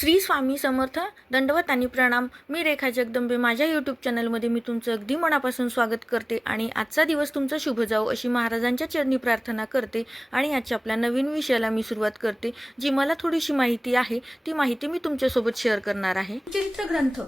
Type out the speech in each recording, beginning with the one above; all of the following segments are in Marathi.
श्री स्वामी समर्थ दंडवत आणि प्रणाम. मी रेखा जगदंबे. माझ्या यूट्यूब चॅनलमध्ये मी तुमचं अगदी मनापासून स्वागत करते आणि आजचा दिवस तुमचा शुभ जावो अशी महाराजांच्या चरणी प्रार्थना करते आणि आजच्या आपल्या नवीन विषयाला मी सुरुवात करते जी मला थोडीशी माहिती आहे. ती माहिती मी तुमच्यासोबत शेअर करणार आहे. चरित्र ग्रंथ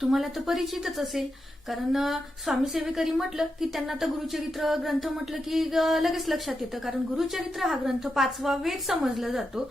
तुम्हाला तर परिचितच असेल. कारण स्वामी सेवेकरी म्हटलं की त्यांना तर गुरुचरित्र ग्रंथ म्हटलं की लगेच लक्षात येतं. कारण गुरुचरित्र हा ग्रंथ पाचवा वेद समजला जातो.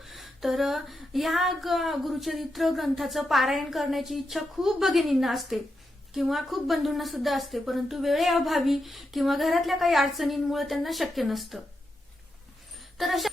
तर या गुरुचरित्र ग्रंथाचं पारायण करण्याची इच्छा खूप भगिनींना असते. किंवा खूप बंधूंना सुद्धा असते. परंतु वेळेअभावी किंवा घरातल्या काही अडचणींमुळे त्यांना शक्य नसतं. तर अशा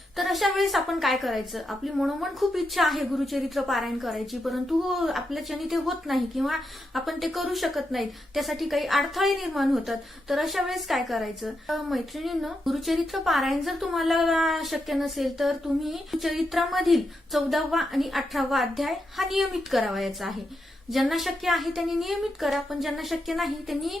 वेळेस आपण काय करायचं? आपली मनोमन खूप इच्छा आहे गुरुचरित्र पारायण करायची परंतु हो, आपल्याच्याने ते होत नाही किंवा आपण ते करू शकत नाहीत त्यासाठी काही अडथळे निर्माण होतात. तर अशा वेळेस काय करायचं? अ, मैत्रिणींनो गुरुचरित्र पारायण जर तुम्हाला शक्य नसेल तर तुम्ही गुरुचरित्रामधील चौदावा आणि अठरावा अध्याय हा नियमित करावायचा आहे. ज्यांना शक्य आहे त्यांनी नियमित करा पण ज्यांना शक्य नाही त्यांनी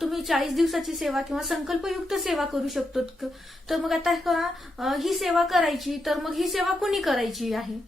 तुम्ही चाळीस दिवसाची सेवा किंवा संकल्पयुक्त सेवा करू शकतो. तर मग आता ही सेवा करायची तर मग ही सेवा कोणी करायची आहे?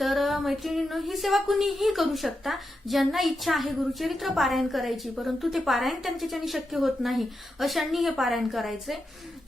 तर अ, मैत्रिणींनो ही सेवा कुणीही करू शकता. ज्यांना इच्छा आहे गुरुचरित्र पारायण करायची परंतु ते पारायण त्यांच्याच्याने शक्य होत नाही अशांनी हे पारायण करायचे.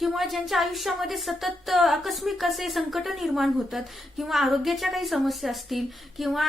किंवा ज्यांच्या आयुष्यामध्ये सतत आकस्मिक असे संकट निर्माण होतात किंवा आरोग्याच्या काही समस्या असतील किंवा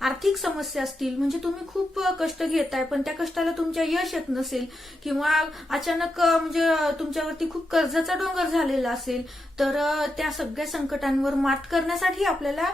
आर्थिक समस्या असतील म्हणजे तुम्ही खूप कष्ट घेताय पण त्या कष्टाला तुमच्या यश येत नसेल किंवा अचानक म्हणजे तुमच्यावरती खूप कर्जाचा डोंगर झालेला असेल तर त्या सगळ्या संकटांवर मात करण्यासाठी आपल्याला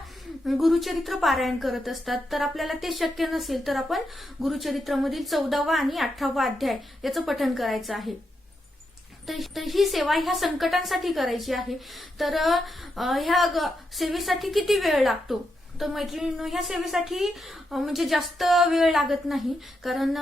गुरुचरित्र पारायण करत असतात. तर आपल्याला ते शक्य नसेल तर आपण गुरुचरित्रामधील चौदावा आणि अठरावा अध्याय याचं पठण करायचं आहे. तर ही सेवा ह्या संकटांसाठी करायची आहे. तर ह्या सेवेसाठी किती वेळ लागतो? तर मैत्रिणींनो ह्या सेवेसाठी म्हणजे जास्त वेळ लागत नाही. कारण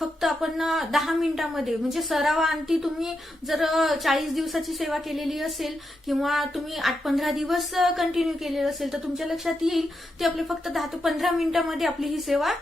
फक्त आपण दहा मिनिटांमध्ये म्हणजे सरावाअंती तुम्ही जर चाळीस दिवसाची सेवा केलेली असेल किंवा तुम्ही आठ पंधरा दिवस कंटिन्यू केलेलं असेल तर तुमच्या लक्षात येईल ते आपले फक्त दहा ते पंधरा मिनिटांमध्ये आपली ही सेवा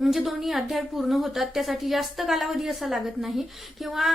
म्हणजे दोन्ही अध्याय पूर्ण होतात. त्यासाठी जास्त कालावधी असा लागत नाही. किंवा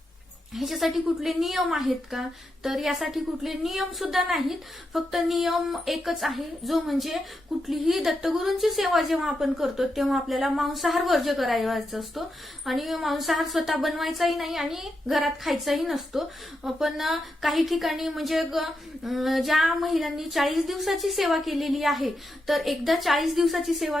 ह्याच्यासाठी कुठले नियम आहेत का? तर यासाठी कुठले नियम सुद्धा नाहीत. फक्त नियम एकच आहे जो म्हणजे कुठलीही दत्तगुरूंची सेवा जेव्हा आपण करतो तेव्हा आपल्याला मांसाहार वर्ज करायचा असतो. आणि मांसाहार स्वतः बनवायचाही नाही आणि घरात खायचाही नसतो. पण काही ठिकाणी म्हणजे ग- ज्या महिलांनी चाळीस दिवसाची सेवा केलेली आहे तर एकदा चाळीस दिवसाची सेवा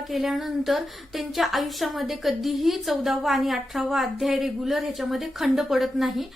केल्यानंतर त्यांच्या आयुष्यामध्ये कधीही चौदावा आणि अठरावा अध्याय रेग्युलर ह्याच्यामध्ये खंड पडत नाही.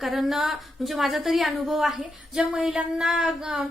कारण म्हणजे माझा तरी अनुभव आहे ज्या महिलांना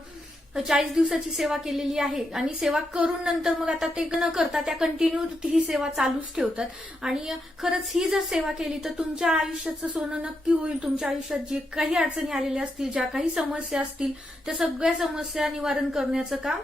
चाळीस दिवसाची सेवा केलेली आहे आणि सेवा करून नंतर मग आता ते न करता त्या कंटिन्यू ही सेवा चालूच ठेवतात. आणि खरंच ही जर सेवा केली तर तुमच्या आयुष्याचं सोनं नक्की होईल. तुमच्या आयुष्यात जे काही अडचणी आलेल्या असतील ज्या काही समस्या असतील त्या सगळ्या समस्या निवारण करण्याचं काम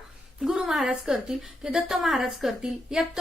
गुरु महाराज करतील ते दत्त महाराज करतील. यात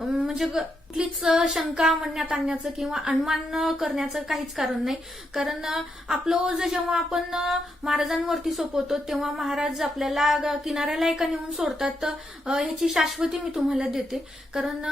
म्हणजे कुठलीच शंका म्हणण्यात आणण्याचं किंवा अनुमान करण्याचं काहीच कारण नाही. कारण आपलं ओझ जेव्हा आपण महाराजांवरती सोपवतो तेव्हा महाराज आपल्याला किनाऱ्याला एका नेऊन सोडतात. तर ह्याची शाश्वती मी तुम्हाला देते. कारण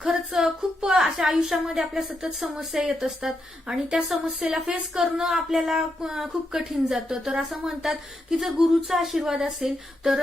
खरंच खूप अशा आयुष्यामध्ये आपल्या सतत समस्या येत असतात आणि त्या समस्येला फेस करणं आपल्याला खूप कठीण जातं. तर असं म्हणतात की जर गुरुचा आशीर्वाद असेल तर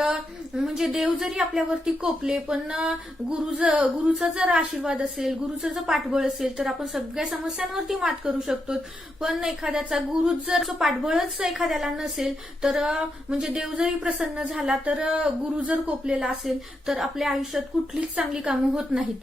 म्हणजे देव जरी आपल्यावरती कोपले पण गुरु गुरुचा जर आशीर्वाद असेल गुरुचं जर पाठबळ असेल तर आपण सगळ्या समस्यांवरती मात करू शकतो. पण एखाद्याचा गुरु जर पाठबळच एखाद्याला नसेल तर म्हणजे देव जरी प्रसन्न झाला तर गुरु जर कोपलेला असेल तर आपल्या आयुष्यात कुठलीच चांगली कामं होत नाहीत.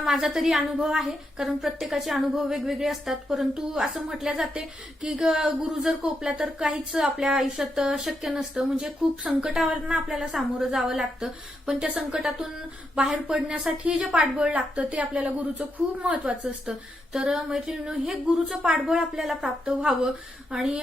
माझा तरी अनुभव आहे कारण प्रत्येकाचे अनुभव वेगवेगळे असतात. परंतु असं म्हटलं जाते की गुरु जर कोपला तर काहीच आपल्या आयुष्यात शक्य नसतं. म्हणजे खूप संकटावरनं आपल्याला सामोरं जावं लागतं. पण त्या संकटातून बाहेर पडण्यासाठी जे पाठबळ लागतं ते आपल्याला गुरुचं खूप महत्वाचं असतं. तर मैत्रिणींनो हे गुरुचं पाठबळ आपल्याला प्राप्त व्हावं. आणि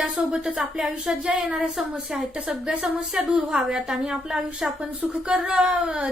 त्यासोबतच आपल्या आयुष्यात ज्या येणाऱ्या समस्या आहेत त्या सगळ्या समस्या दूर व्हाव्यात आणि आपलं आयुष्य आपण सुखकर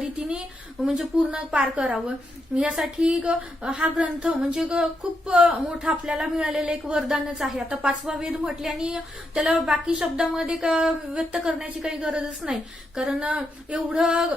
रीतीने म्हणजे पूर्ण पार करावं. यासाठी ग- हा ग्रंथ म्हणजे ग- खूप मोठा आपल्याला मिळालेलं एक वरदानच आहे. आता पाचवा वेद म्हटल्याने आणि त्याला बाकी शब्दामध्ये व्यक्त करण्याची काही गरजच नाही. कारण एवढं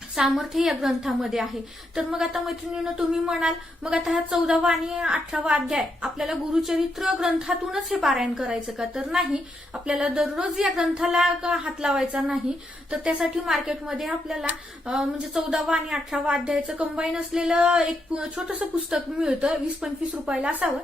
सामर्थ्य या ग्रंथामध्ये आहे. तर मग आता मैत्रिणीनं तुम्ही म्हणाल मग आता हा चौदावा आणि अठरावा अध्याय आपल्याला गुरुचरित्र ग्रंथातूनच हे पारायण करायचं का? तर नाही आपल्याला दररोज या ग्रंथाला हात लावायचा नाही? तर त्यासाठी मार्केटमध्ये आपल्याला म्हणजे चौदावा आणि अठरावा अध्यायाचं कंबाईन असलेलं एक छोटंसं पुस्तक मिळतं वीस पंचवीस रुपयाला असावं.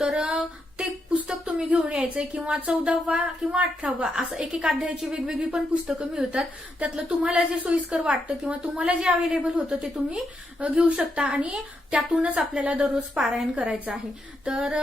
तर ते पुस्तक तुम्ही घेऊन यायचंय किंवा चौदावा किंवा अठरावा असं एक एक अध्यायाची वेगवेगळी पण पुस्तकं मिळतात. त्यातलं तुम्हाला जे सोयीस्कर वाटतं किंवा तुम्हाला जे अवेलेबल होतं ते तुम्ही घेऊ शकता आणि त्यातूनच आपल्याला दररोज पारायण करायचं आहे. तर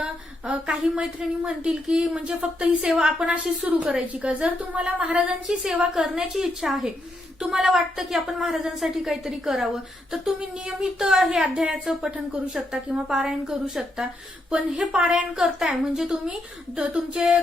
काही मैत्रिणी म्हणतील की म्हणजे फक्त ही सेवा आपण अशी सुरू करायची का? जर तुम्हाला महाराजांची सेवा करण्याची इच्छा आहे तुम्हाला वाटतं की आपण महाराजांसाठी काहीतरी करावं तर तुम्ही नियमित हे अध्यायाचं पठन करू शकता किंवा पारायण करू शकता. पण हे पारायण करताय म्हणजे तुम्ही तुमचे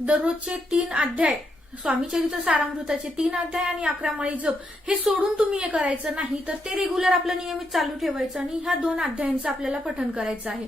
दररोजचे तीन अध्याय स्वामी चरित्र सारामृताचे तीन अध्याय आणि अकरा माळी जप हे सोडून तुम्ही हे करायचं नाही तर ते रेग्युलर आपलं नियमित चालू ठेवायचं आणि ह्या दोन अध्यायांचं आपल्याला पठण करायचं आहे.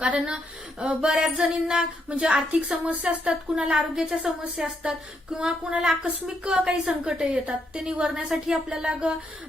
कारण बऱ्याच जणींना म्हणजे आर्थिक समस्या असतात कुणाला आरोग्याच्या समस्या असतात किंवा कुणाला आकस्मिक काही संकट येतात ते निवारण्यासाठी आपल्याला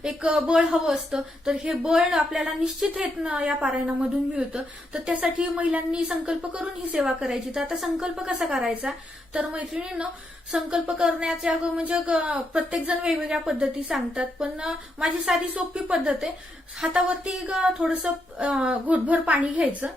एक बळ हवं असतं. तर हे बळ आपल्याला निश्चित हेत या पारायणामधून मिळतं. तर त्यासाठी महिलांनी संकल्प करून ही सेवा करायची. तर आता संकल्प कसा करायचा? तर मैत्रिणींनो संकल्प करण्याच्या म्हणजे प्रत्येकजण प्रत्येक जण वेगवेगळ्या पद्धती सांगतात. पण माझी साधी सोपी पद्धत आहे. हातावरती थोडस घोटभर पाणी घ्यायचं.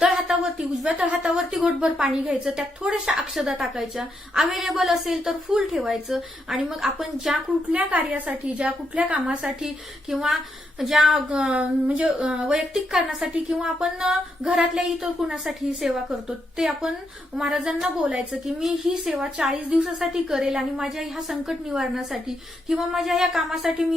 तळ हातावरती उजव्या तळ हातावरती घोटभर पाणी घ्यायचं त्यात थोड्याशा अक्षदा टाकायच्या. अवेलेबल असेल तर फुल ठेवायचं. आणि मग आपण ज्या कुठल्या कार्यासाठी ज्या कुठल्या कामासाठी किंवा ज्या ग- म्हणजे वैयक्तिक कारणासाठी किंवा आपण घरातल्या इतर कुणासाठी सेवा करतो ते आपण महाराजांना बोलायचं की मी ही सेवा चाळीस दिवसासाठी करेल आणि माझ्या ह्या संकट निवारणासाठी किंवा माझ्या या कामासाठी मी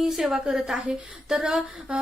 ही सेवा करत आहे. तर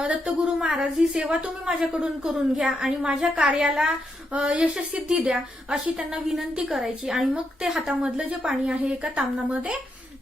दत्तगुरु महाराज ही सेवा तुम्ही माझ्याकडून करून घ्या आणि माझ्या कार्याला अं, यशस्सिद्धी द्या अशी त्यांना विनंती करायची आणि मग ते हातामधलं जे पाणी आहे एका तामणामध्ये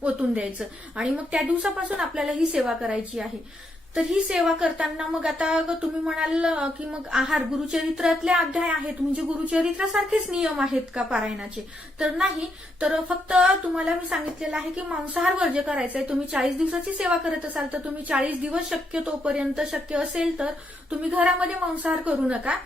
ओतून द्यायचं. आणि मग त्या दिवसापासून आपल्याला ही सेवा करायची आहे. तर ही सेवा करताना मग आता तुम्ही म्हणाल की मग आहार गुरुचरित्रातले अध्याय आहेत. म्हणजे गुरुचरित्रासारखेच नियम आहेत का पारायणाचे? तर नाही. तर फक्त तुम्हाला मी सांगितलेलं आहे की मांसाहार वर्ज्य आहे तुम्ही चाळीस दिवसाची सेवा करत असाल तर तुम्ही चाळीस दिवस शक्य तोपर्यंत शक्य असेल तर तुम्ही घरामध्ये मांसाहार करू नका.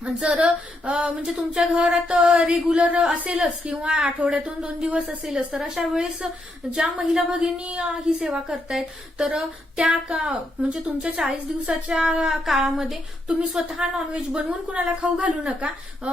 जर म्हणजे तुमच्या घरात रेग्युलर असेलच किंवा आठवड्यातून दोन दिवस असेलच तर अशा वेळेस ज्या महिला भगिनी ही सेवा करतायत तर त्या का- म्हणजे तुमच्या चाळीस दिवसाच्या काळामध्ये तुम्ही स्वतः नॉनव्हेज बनवून कुणाला खाऊ घालू नका?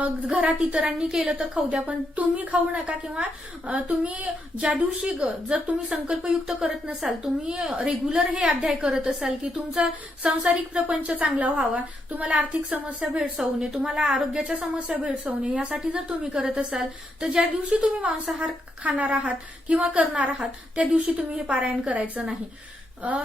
घरात इतरांनी केलं तर खाऊ द्या पण तुम्ही खाऊ नका किंवा तुम्ही ज्या दिवशी ग- जर तुम्ही संकल्पयुक्त करत नसाल तुम्ही रेग्युलर हे अध्याय करत असाल की तुमचा सांसारिक प्रपंच चांगला व्हावा तुम्हाला आर्थिक समस्या भेडसावू नये तुम्हाला आरोग्याच्या समस्या भेडसवणे नये यासाठी जर तुम्ही करत असाल तर ज्या दिवशी तुम्ही मांसाहार खाणार आहात किंवा करणार आहात त्या दिवशी तुम्ही हे पारायण करायचं नाही.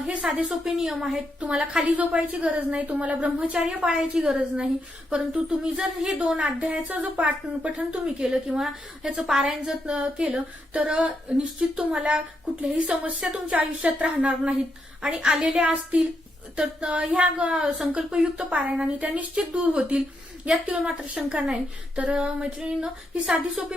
हे साधे सोपे नियम आहेत. तुम्हाला खाली झोपायची गरज नाही तुम्हाला ब्रह्मचार्य पाळायची गरज नाही. परंतु तुम्ही जर हे दोन अध्यायाचं जर पाठ पठण तुम्ही केलं किंवा ह्याचं पारायण जर केलं तर निश्चित तुम्हाला कुठल्याही समस्या तुमच्या आयुष्यात राहणार नाहीत. आणि आलेल्या असतील तर ह्या संकल्पयुक्त पारायणाने त्या निश्चित दूर होतील. यात केवळ मात्र शंका नाही. तर मैत्रिणीनं ही साधी सोपी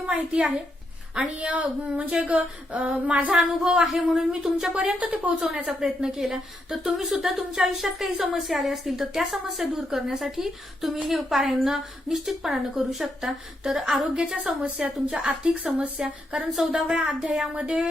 माहिती आहे. आणि म्हणजे ग- माझा अनुभव आहे म्हणून मी तुमच्यापर्यंत ते पोहोचवण्याचा प्रयत्न केला. तर तुम्ही सुद्धा तुमच्या आयुष्यात काही समस्या आल्या असतील तर त्या समस्या दूर करण्यासाठी तुम्ही हे उपायांना निश्चितपणानं करू शकता. तर आरोग्याच्या समस्या तुमच्या आर्थिक समस्या कारण चौदाव्या अध्यायामध्ये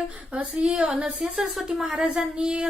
श्री नरसिंह सरस्वती महाराजांनी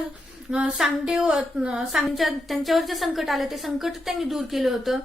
सांगदेव सांगच्या त्यांच्यावर जे संकट आलं ते संकट त्यांनी दूर केलं होतं.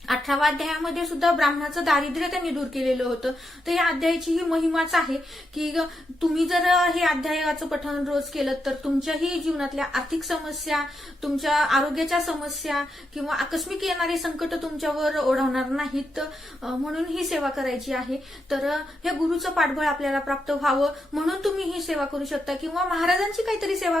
अठराव्या अध्यायामध्ये सुद्धा ब्राह्मणाचं दारिद्र्य त्यांनी दूर केलेलं होतं. तर या अध्यायाची ही महिमाच आहे की ग- तुम्ही जर हे अध्यायाचं पठण रोज केलं तर तुमच्याही जीवनातल्या आर्थिक समस्या तुमच्या आरोग्याच्या समस्या किंवा आकस्मिक येणारे संकट तुमच्यावर ओढवणार नाहीत. म्हणून ही सेवा करायची आहे. तर हे गुरुचं पाठबळ आपल्याला प्राप्त व्हावं म्हणून तुम्ही ही सेवा करू शकता. किंवा महाराजांची काहीतरी सेवा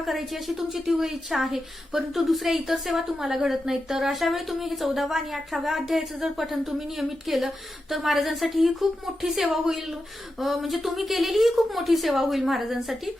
करायची अशी तुमची तीव्र इच्छा आहे परंतु दुसऱ्या इतर सेवा तुम्हाला घडत नाहीत. तर अशा वेळी तुम्ही हे चौदावा आणि अठराव्या अध्याय अध्यायाचं जर पठण तुम्ही नियमित केलं तर महाराजांसाठी ही खूप मोठी सेवा होईल. म्हणजे तुम्ही केलेली ही खूप मोठी सेवा होईल महाराजांसाठी.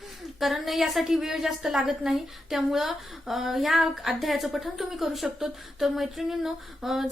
कारण यासाठी वेळ जास्त लागत नाही. त्यामुळं या अध्यायाचं पठण तुम्ही करू शकतो. तर मैत्रिणींनो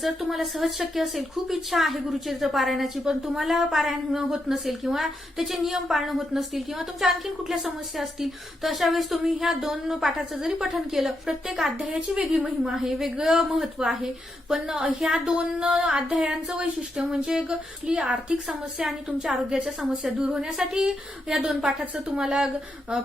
जर तुम्हाला सहज शक्य असेल खूप इच्छा आहे गुरुचरित्र पारायणाची पण तुम्हाला पारायण होत नसेल किंवा त्याचे नियम पाळणं होत नसतील किंवा तुमच्या आणखीन कुठल्या समस्या असतील तर अशा वेळेस तुम्ही ह्या दोन पाठाचं जरी पठण केलं प्रत्येक अध्यायाची वेगळी महिमा आहे वेगळं महत्त्व आहे. पण ह्या दोन अध्यायांचं वैशिष्ट्य म्हणजे एक आपली आर्थिक समस्या आणि तुमच्या आरोग्याच्या समस्या दूर होण्यासाठी या दोन पाठाचं तुम्हाला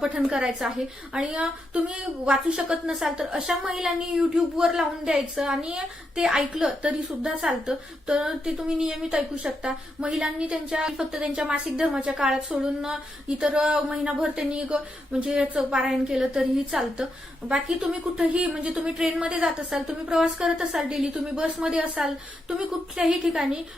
पठन करायचं आहे. आणि तुम्ही वाचू शकत नसाल तर अशा महिलांनी युट्यूबवर लावून द्यायचं आणि ते ऐकलं तरी सुद्धा चालतं. तर ते तुम्ही नियमित ऐकू शकता. महिलांनी त्यांच्या फक्त त्यांच्या मासिक धर्माच्या काळात सोडून इतर महिनाभर त्यांनी म्हणजे याचं पारायण केलं तरीही चालतं. बाकी तुम्ही कुठंही म्हणजे तुम्ही ट्रेनमध्ये जात असाल तुम्ही प्रवास करत असाल डेली तुम्ही बसमध्ये असाल तुम्ही कुठल्याही ठिकाणी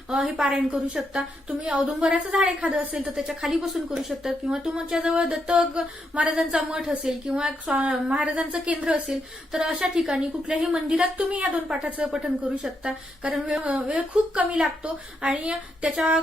हे पारायण करू शकता. तुम्ही औदुंबराचं झाड एखादं असेल तर त्याच्याखाली बसून करू शकता किंवा तुमच्या जवळ दत्त महाराजांचा मठ असेल किंवा महाराजांचं केंद्र असेल तर अशा ठिकाणी कुठल्याही मंदिरात तुम्ही या दोन पाठाचं पठण करू शकता. कारण वेळ खूप कमी लागतो आणि त्याच्या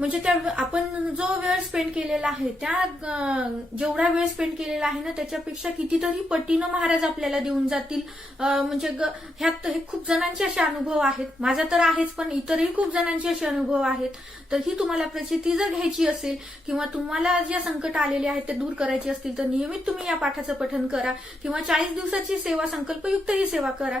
म्हणजे त्या आपण जो वेळ स्पेंड केलेला आहे त्या जेवढा वेळ स्पेंड केलेला आहे ना त्याच्यापेक्षा कितीतरी पटीनं महाराज आपल्याला देऊन जातील. म्हणजे ग- ह्यात हे खूप जणांचे असे अनुभव आहेत. माझा तर आहेच पण इतरही खूप जणांचे असे अनुभव आहेत. तर ही तुम्हाला प्रचिती जर घ्यायची असेल किंवा तुम्हाला ज्या संकट आलेले आहेत ते दूर करायचे असतील तर नियमित तुम्ही या पाठाचं पठन करा किंवा चाळीस दिवसाची सेवा संकल्पयुक्त ही सेवा करा.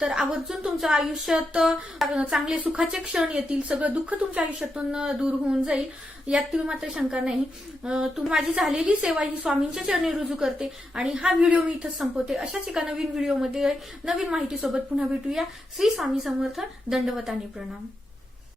तर आवर्जून तुमच्या आयुष्यात चांगले सुखाचे क्षण येतील. सगळं दुःख तुमच्या आयुष्यातून दूर होऊन जाईल. यात तुम्ही मात्र शंका नाही. तू तुम्ही माझी झालेली सेवा ही स्वामींच्या चरणी रुजू करते आणि हा व्हिडिओ मी इथंच संपवते. अशाच एका नवीन व्हिडिओमध्ये नवीन माहितीसोबत पुन्हा भेटूया. श्री स्वामी समर्थ दंडवताने प्रणाम.